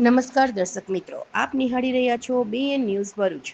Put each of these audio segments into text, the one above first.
નમસ્કાર દર્શક મિત્રો, આપ નિહાળી રહ્યા છો બીએન ન્યૂઝ ભરૂચ.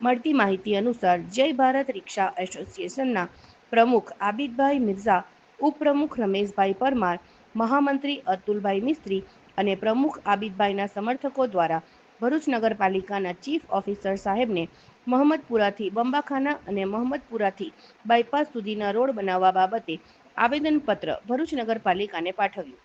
મળતી માહિતી અનુસાર જય ભારત રિક્ષા એસોસિએશનના પ્રમુખ આબિદભાઈ મિર્ઝા, ઉપપ્રમુખ રમેશભાઈ પરમાર, મહામંત્રી અતુલભાઈ મિસ્ત્રી અને પ્રમુખ આબિદભાઈના સમર્થકો દ્વારા ભરૂચ નગરપાલિકાના ચીફ ઓફિસર સાહેબને મહમ્મદપુરાથી બંબાખાના અને મહમ્મદપુરાથી બાયપાસ સુધીના રોડ બનાવવા બાબતે આવેદનપત્ર ભરૂચ નગરપાલિકાને પાઠવ્યું.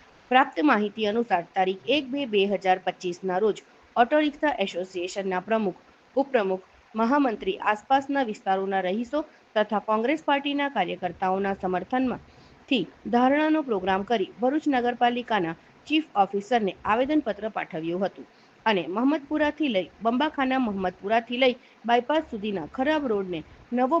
પ્રાપ્ત માહિતી અનુસાર તારીખ એક બે બે હજાર પચીસના રોજ ઓટો રિક્ષા એસોસિએશનના પ્રમુખ, ઉપપ્રમુખ, મહામંત્રી આસપાસના વિસ્તારોના રહીશો તથા કોંગ્રેસ પાર્ટીના કાર્યકર્તાઓના સમર્થનમાં થી ધારણાનો પ્રોગ્રામ કરી ભરૂચ નગરપાલિકાના ચીફ ઓફિસરને આવેદનપત્ર પાઠવ્યું હતું અને મહમ્મદપુરાથી લઈ બંબાખાના મહમ્મદપુરાથી લઈ બાયપાસ સુધીના ખરાબ રોડને નવો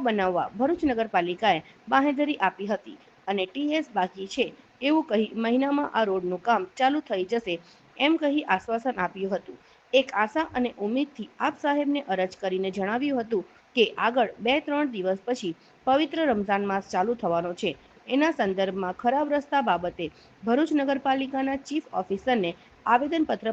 બનાવવા ભરૂચ નગરપાલિકાએ બાંહેધરી આપી હતી અને ટીએસ બાકી છે એવું કહી મહિનામાં આ રોડનું કામ ચાલુ થઈ જશે એમ કહી આશ્વાસન આપ્યું હતું. એક આશા અને ઉમેદથી આપ સાહેબને અરજ કરીને જણાવ્યું હતું કે આગળ બે ત્રણ દિવસ પછી પવિત્ર રમઝાન માસ ચાલુ થવાનો છે. એના સંદર્ભમાં ખરાબ રસ્તા બાબતે ભરૂચ નગરપાલિકાના ચીફ ઓફિસરને આવેદનપત્ર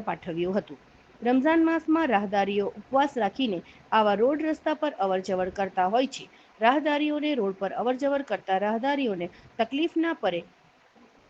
પાઠવ્યું હતું. રમઝાન માસમાં રાહદારીઓ ઉપવાસ રાખીને આવા રોડ રસ્તા પર અવરજવર કરતા હોય છે. રાહદારીઓને રોડ પર અવરજવર કરતા રાહદારીઓને તકલીફ ના પડે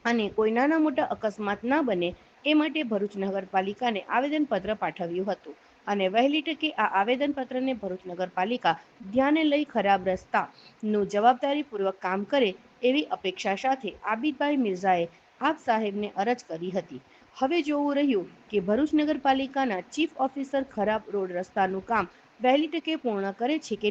અને કોઈ નાના મોટા અકસ્માત ના બને એ માટે ભરૂચ નગરપાલિકાને આવેદનપત્ર પાઠવ્યું હતું. અને વહેલી તકે આ આવેદનપત્રને ભરૂચ નગરપાલિકા ધ્યાને લઈ ખરાબ રસ્તાનું જવાબદારીપૂર્વક કામ કરે એવી અપેક્ષા સાથે આબિદભાઈ મિર્ઝાએ આપ સાહેબને અરજ કરી હતી. હવે જોવું રહ્યું કે ભરૂચ નગરપાલિકાના ચીફ ઓફિસર ખરાબ રોડ રસ્તાનું કામ વહેલી તકે પૂર્ણ કરે છે કે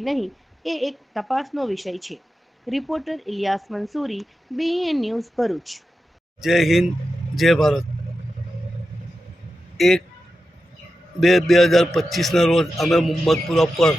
નહીં એ એક તપાસનો વિષય છે. Reporter Iliyas Mansuri BN news Bharuch. જય હિન્દ, જય ભારત. એક બે બે હજાર પચીસના રોજ અમે મુહમ્મદપુરા પર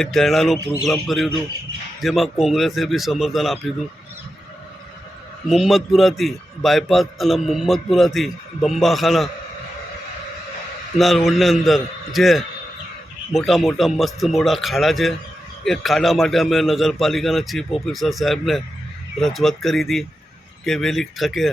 એક ધરણાનો પ્રોગ્રામ કર્યો હતો, જેમાં કોંગ્રેસે બી સમર્થન આપ્યું હતું. મુહમ્મદપુરાથી બાયપાસ અને મુહમ્મદપુરાથી બંબાખાના રોડની અંદર જે મોટા મોટા મસ્ત મોટા ખાડા છે, એ ખાડા માટે અમે નગરપાલિકાના ચીફ ઓફિસર સાહેબને રજૂઆત કરી હતી. કે વહેલી તકે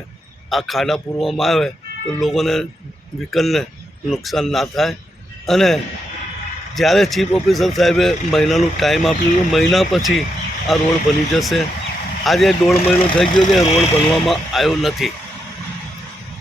આ ખાડા પૂરવામાં આવે તો લોકોને વ્હીકલને નુકસાન ના થાય. અને જ્યારે ચીફ ઓફિસર સાહેબે મહિનાનું ટાઈમ આપ્યું મહિના પછી આ રોડ બની જશે. આજે દોઢ મહિનો થઈ ગયો કે રોડ બનવામાં આવ્યો નથી.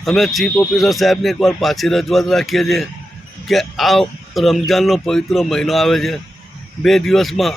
અમે ચીફ ઓફિસર સાહેબને એકવાર પાછી રજૂઆત રાખીએ છીએ કે આ રમજાનનો પવિત્ર મહિનો આવે છે. બે દિવસમાં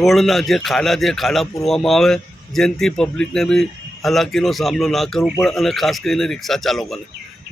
રોડના જે ખાડા છે ખાડા પૂરવામાં આવે. જેનાથી પબ્લિકને બી હાલાકીનો સામનો ના કરવો પડે અને ખાસ કરીને રિક્ષા ચાલકોને.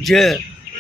જે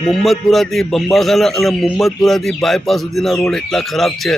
મુહમ્મદપુરાથી બંબાખાના અને મુહમ્મદપુરાથી બાયપાસ સુધીના રોડ એટલા ખરાબ છે,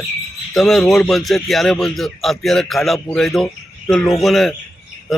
તમે રોડ બનશે ત્યારે બનશે, અત્યારે ખાડા પૂરાઈ દો, તો લોકોને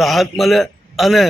રાહત મળે અને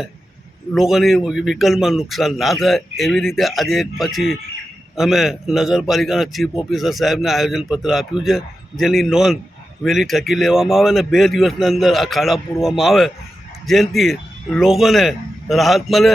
લોકોની વ્હીકલમાં નુકસાન ના થાય. એવી રીતે આજે એક પછી અમે નગરપાલિકાના ચીફ ઓફિસર સાહેબને આયોજનપત્ર આપ્યું છે, જેની નોંધ વહેલી ઠકી લેવામાં આવે અને બે દિવસના અંદર આ ખાડા પૂરવામાં આવે. જેનાથી લોકોને રાહત મળે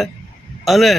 અને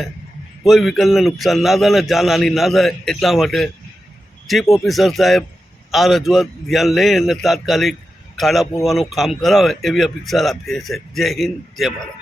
કોઈ વ્હીકલને નુકસાન ના થાય અને જાનહાનિ ના થાય એટલા માટે ચીફ ઓફિસર સાહેબ આ રજૂઆત ધ્યાન લઈ અને તાત્કાલિક ખાડા પૂરવાનું કામ કરાવે એવી અપેક્ષા રાખીએ છીએ. જય હિન્દ, જય ભારત.